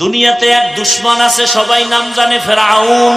দুনিয়াতে এক দুশ্মন আছে, সবাই নাম জানে ফেরাউন।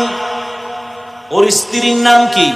ওর স্ত্রীর নাম কি?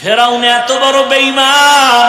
ফেরাউন এত বড় বেঈমান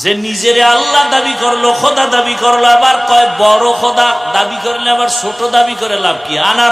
যে নিজের আল্লাহ দাবি করল, খোদা দাবি করল, আবার কয়, বড় খোদা দাবি করলে আবার ছোট দাবি করে লাভ কি? আনা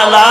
আলা।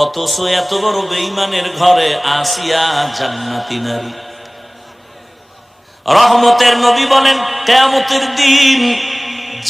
অথচ এত বড় বেইমানের ঘরে আসিয়া জান্নাতি নারী। রহমতের নবী বলেন, কেয়ামতের দিন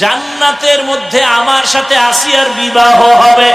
জান্নাতের মধ্যে আমার সাথে আসিয়ার বিবাহ হবে।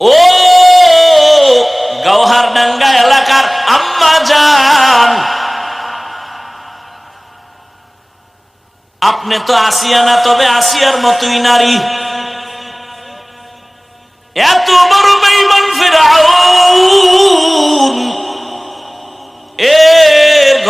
ও গৌহার ডাঙ্গা এলাকার আম্মা যান আপনি তো আসিয়া না, তবে আসিয়ার মতোই নারী। এত বড় বেঈমান ফেরাউন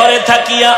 ঘরে থাকিয়া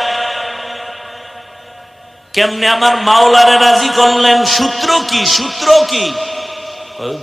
কেমনে আমার মাওলারে রাজি করলেন? সূত্র কি? সূত্র কি?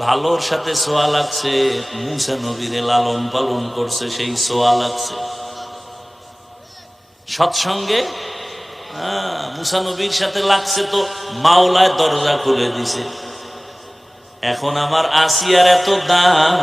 ভালোর সাথে সোয়া লাগছে। মুসা নবীরে লালন পালন করছে, সেই সোয়া লাগছে। সৎসঙ্গে? মুসা নবীর সাথে লাগছে তো, মাওলায় দরজা খুলে দিছে। এখন আমার আসিয়ার এত দাম।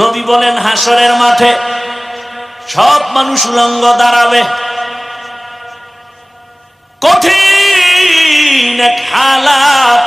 নবী বলেন, হাসরের মাঠে সব মানুষ উলঙ্গ দাঁড়াবে। কঠিন হালাত।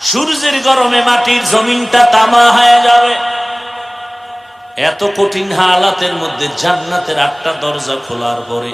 সূর্যের গরমে মাটির জমিনটা তামা হয়ে যাবে। এত কঠিন হালাতের মধ্যে জান্নাতের আটটা দরজা খোলার পরে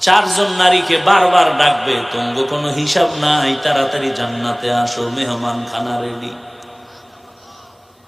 চারজন নারীকে বারবার ডাকবে তঙ্গ কোনো হিসাব নাই, তাড়াতাড়ি জান্নাতে আসো মেহমান খানা রেডি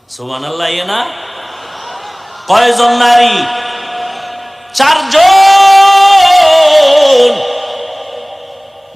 সোমান আল্লাহ না? কয়জন নারী? চারজন।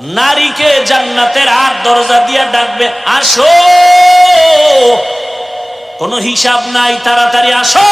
নারীকে জান্নাতের আর দরজা দিয়া ডাকবে, আসো। কোনো হিসাব নাই, তাড়াতাড়ি আসো।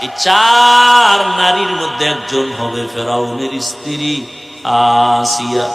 এই চার নারীর মধ্যে একজন হবে ফেরাউনের স্ত্রী আসিয়া।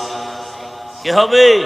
কে হবে?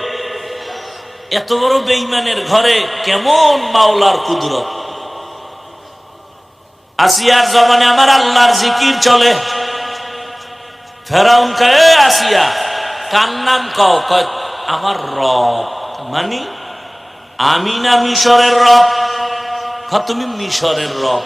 এত বড় বেইমানের ঘরে কেমন মাওলার কুদরত? আসিয়ার জমানে আমার আল্লাহর জিকির চলে। ফেরাউন কয়ে আসিয়া, কার নাম কও? আমার রব। মানি, আমি না মিশরের রব? তুমি মিশরের রব।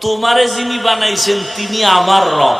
তোমারে যিনি বানাইছেন, তিনি আমার রব।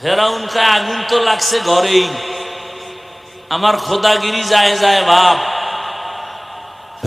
ফেরাউন কয়, আগুন তো লাগছে ঘরেই। আমার খোদাগিরি যায় যায়, বাপ।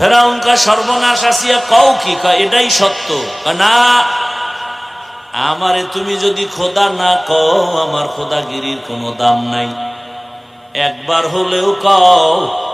ফেরাউন কা সর্বনাশ আসিয়া কও কি? কয়, এটাই সত্য। না, আমারে তুমি যদি খোদা না কও, আমার খোদাগিরির কোনো দাম নাই। একবার হলেও কও,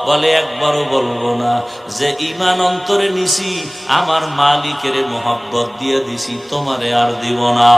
বলে একবারও বলব না, যে ইমান অন্তরে নিছি, আমার মালিকের মোহাব্বত দিয়ে দিছি, তোমারে আর দিব না।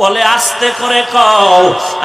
বলে, আস্তে করে কও,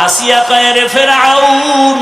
আসিয়া কয় রে ফেরাউন,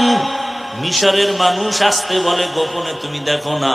মিশরের মানুষ আসতে বলে, গোপনে তুমি দেখো না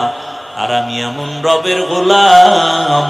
আর আমি এমন রবের গোলাম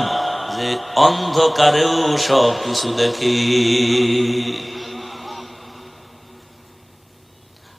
যে অন্ধকারেও সব কিছু দেখি।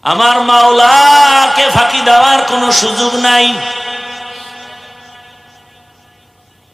আমার মাওলাকে ফাঁকি দেওয়ার কোনো সুযোগ নাই।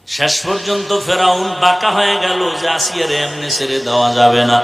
শেষ পর্যন্ত ফেরাউন বাঁকা হয়ে গেল যে আসিয়ার এমনি ছেড়ে দেওয়া যাবে না।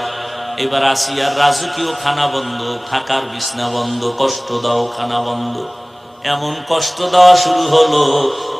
এবার আসিয়ার রাজকীয় খানা বন্ধ, থাকার বিছনা বন্ধ, কষ্ট দাও, খানা বন্ধ। এমন কষ্ট দেওয়া শুরু হলো।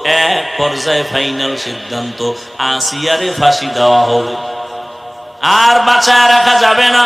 এক পর্যায়ে ফাইনাল সিদ্ধান্ত, আসিয়ারে ফাঁসি দেওয়া হবে। আর বাঁচায় রাখা যাবে না।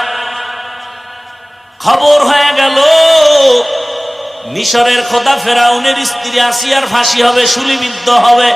খবর হয়ে গেল, মিশরের খোদা ফেরাউনের স্ত্রী আসিয়ার ফাঁসি হবে সুলিবিদ্ধ হবে।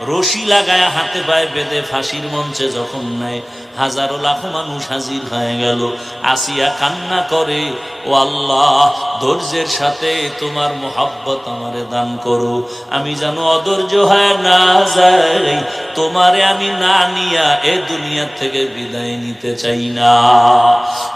রশি লাগায় হাতে পায়ে বেঁধে ফাঁসির মঞ্চে যখন নেয়, হাজারো লাখো মানুষ হাজির হয়ে গেল। আসিয়া কান্না করে, ও আল্লাহ, ধৈর্যের সাথে তোমার মোহাব্বত আমারে দান করো। আমি যেন অধৈর্য হয় না যাই, তোমারে আমি না নিয়া এ দুনিয়া থেকে বিদায় নিতে চাই না।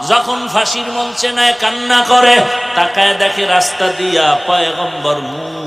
যখন ফাঁসির মঞ্চে নেয়, কান্না করে, তাকায় দেখে রাস্তা দিয়া পয়গম্বর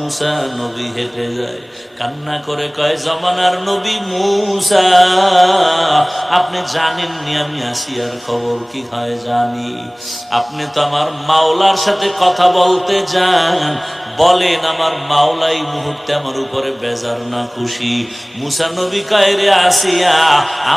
মুসা নবী হেঁটে যায়। কান্না করে কয়, জমানার নবী মুসা, আপনি জানেননি আমি আসিয়ার খবর কি হয় জানি। আপনি তো আমার মাওলার সাথে কথা বলতে যান বলেন, আমার মাওলাই মুহূর্তে আমার উপরে বেজার না, খুশি। মুসা নবী কায়রে আসিয়া,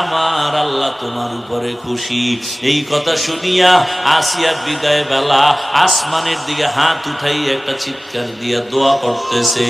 আমার আল্লাহ তোমার উপরে খুশি। এই কথা শুনিয়া আসিয়া বিদায় বেলা আসমানের দিকে হাত উঠাই একটা চিৎকার দিয়া দোয়া করতেছে।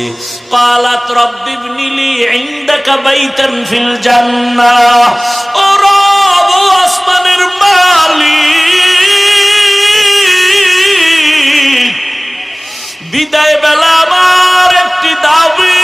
কালাত রব্বিবনিলি ইনদাকা বাইতান ফিল জান্নাহ। ও রব বিদায় বেলা আমার একটি দাবি।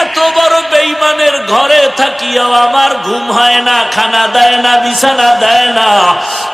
এত বড় বেইমানের ঘরে থাকিয়াও আমার ঘুম হয় না, খানা দেয় না, বিছানা দেয় না।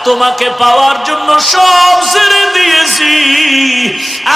তোমাকে পাওয়ার জন্য সব ছেড়ে দিয়েছি।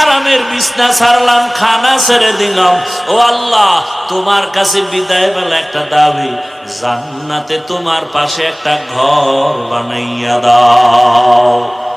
আরামের বিছনা ছাড়লাম খানা ছেড়ে দিলাম। ও আল্লাহ, তোমার কাছে বিদায় বেলা একটা দাবি, জান্নাতে তোমার পাশে একটা ঘর বানাইয়া দাও।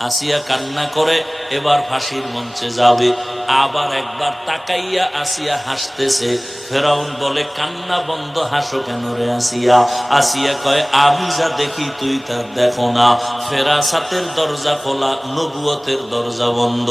আসিয়া কান্না করে, এবার ফাঁসির মঞ্চে যাবে। আবার একবার তাকাইয়া আসিয়া হাসতেছে। ফেরাউন বলে, কান্না বন্ধ, হাসো কেন রে আসিয়া? আসিয়া কয়, আমি যা দেখি তুই তা দেখো না। ফেরাসাতের দরজা খোলা, নবুয়তের দরজা বন্ধ।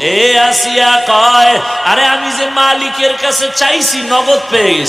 এ আসিয়া কয়, আরে আমি যে মালিকের কাছে চাইছি, নগদ পেয়ে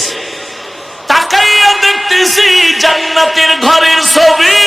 তাকাইয়া দেখতেছি জান্নাতের ঘরের ছবি।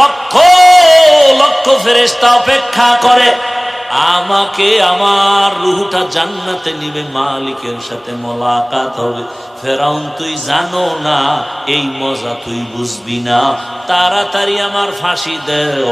লক্ষ লক্ষ ফেরেস্তা অপেক্ষা করে। আমাকে আমার রুহুটা জান্নাতে নিবে, মালিকের সাথে মোলাকাত হবে। ফেরাউন, তুই জানো না, এই মজা তুই বুঝবি না। তাড়াতাড়ি আমার ফাঁসি দেও।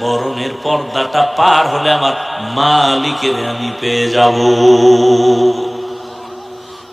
মরণের পর্দাটা পার হলে আমার মালিকের আমি পেয়ে যাব।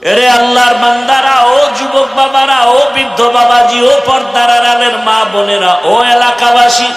এরে আল্লাহর বান্দারা, ও যুবক বাবারা, ও বৃদ্ধ বাবাজি, ও পর্দার আড়ালের মা বোনেরা, ও এলাকাবাসী,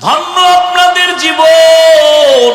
ধন্য আপনাদের জীবন।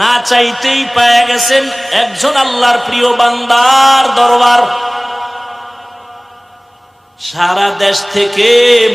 না চাইতেই পেয়ে গেছেন একজন আল্লাহর প্রিয় বান্দার দরবার। সারা দেশ থেকে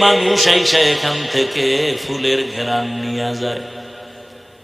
মানুষ আইসা এখান থেকে ফুলের ঘেরান নিয়ে যায়।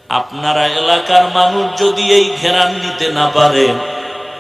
আপনারা এলাকার মানুষ যদি এই ঘেরান নিতে না পারেন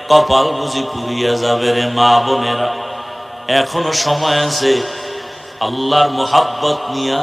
কপাল বুঝি পুড়িয়া যাবে রে মা বোনেরা। এখনও সময় আছে আল্লাহর মোহাব্বত নিয়া।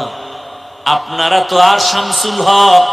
আপনারা তো আর শামসুল হক,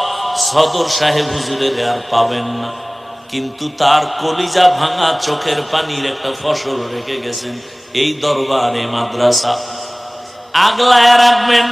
সদর সাহেব হুজুরের আর পাবেন না। কিন্তু তার কলিজা ভাঙা চোখের পানির একটা ফসল রেখে গেছেন এই দরবারে মাদ্রাসা। আগলায় রাখবেন,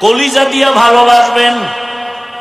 কলিজা দিয়া ভালোবাসবেন,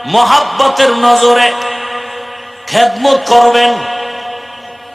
মহাব্বতের নজরে খেদমত করবেন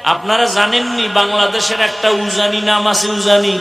আপনারা জানেননি, বাংলাদেশের একটা উজানি নাম আছে উজানি।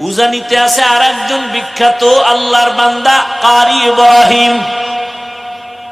উজানিতে আছে আর একজন বিখ্যাত আল্লাহর বান্দা কারি ইব্রাহিম।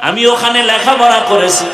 আমি ওখানে লেখাপড়া করেছি।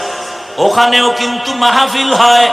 ওখানেও কিন্তু মাহফিল হয়।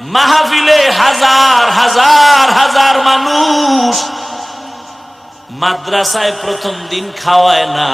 মাহফিলে হাজার হাজার হাজার মানুষ মাদ্রাসায় প্রথম দিন খাওয়ায় না।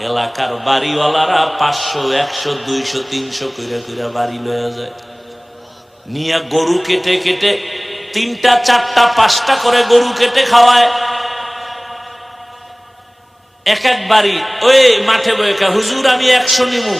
এলাকার বাড়িওয়ালারা পাঁচশো, একশো, দুইশো, তিনশো কইরা কইরা বাড়ি লয়ে যায়। নিয়ে গরু কেটে কেটে তিনটা, চারটা, পাঁচটা করে গরু কেটে খাওয়ায়। এক এক বাড়ি, ওই মাঠে বইকা, হুজুর, আমি একশো নিমু।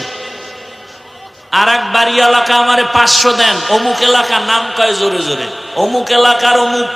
আর এক বাড়ি এলাকা আমার পাঁচশো দেন। অমুক এলাকার নাম কয় জোরে জোরে। অমুক এলাকার অমুক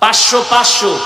পাঁচশো পাঁচশো।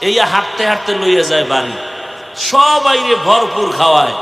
এই হাঁটতে হাঁটতে লইয়া যায় বাড়ি। সবাই ভরপুর খাওয়ায়,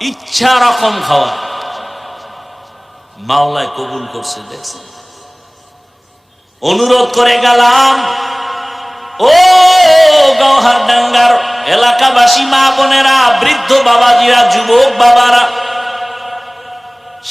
ইচ্ছা রকম খাওয়ায়। মাওলায় কবুল করছে, দেখছেন? অনুরোধ করে গেলাম, ও গৌহার ডাঙ্গার এলাকাবাসী মা বোনেরা, বৃদ্ধ বাবাজিরা, যুবক বাবারা,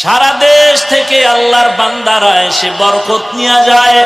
সারা দেশ থেকে আল্লাহর বান্দারা এসে বরকত নিয়ে যায়।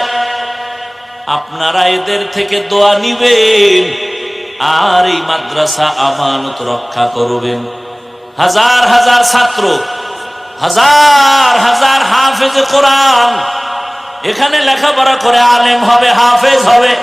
আপনারা এদের থেকে দোয়া নিবেন। আর এই মাদ্রাসা আমানত রক্ষা করবেন। হাজার হাজার ছাত্র, হাজার হাজার হাফেজ কোরআন, এখানে লেখাপড়া করে আলেম হবে, হাফেজ হবে।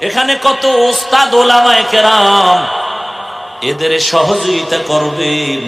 এখানে কত ওস্তাদ ওলামায় কেরাম, এদের সহযোগিতা করবেন।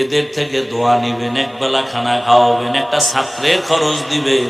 এদের থেকে দোয়া নিবেন একবেলা খানা খাওয়াবেন, একটা ছাত্রের খরচ দিবেন।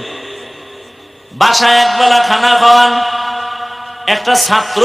বাসায় একবেলা খানা খাওয়ান একটা ছাত্র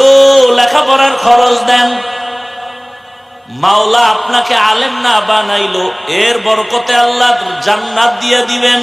লেখাপড়ার খরচ দেন। মাওলা আপনাকে আলেম না বানাইলো, এর বরকতে আল্লাহ জান্নাত দিয়ে দিবেন।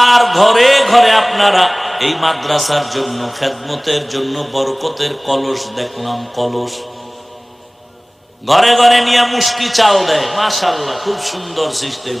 আর ঘরে ঘরে আপনারা এই মাদ্রাসার জন্য, খেদমতের জন্য বরকতের কলস দেখলাম, কলস। ঘরে ঘরে নিয়ে মুষ্টি চাল দেয় মাশাল্লাহ খুব সুন্দর সিস্টেম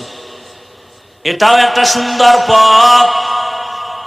এটাও একটা সুন্দর পথ।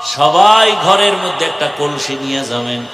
সবাই ঘরের মধ্যে একটা কলসি নিয়ে যাবেন।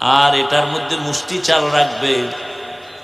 আর এটার মধ্যে মুষ্টি চাল রাখবে।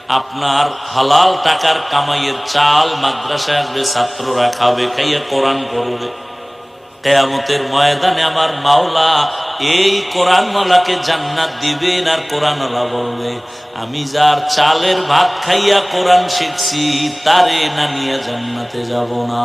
আপনার হালাল টাকার কামাইয়ের চাল মাদ্রাসায় আসবে, ছাত্ররা খাবে, খাইয়ে কোরআন পড়বে। কেয়ামতের ময়দানে আমার মাওলা এই কোরআনওয়ালাকে জান্নাত দিবেন আর কোরআনওয়ালা বলবে, আমি যার চালের ভাত খাইয়া কোরআন শিখছি, তারে না নিয়ে জান্নাতে যাব না।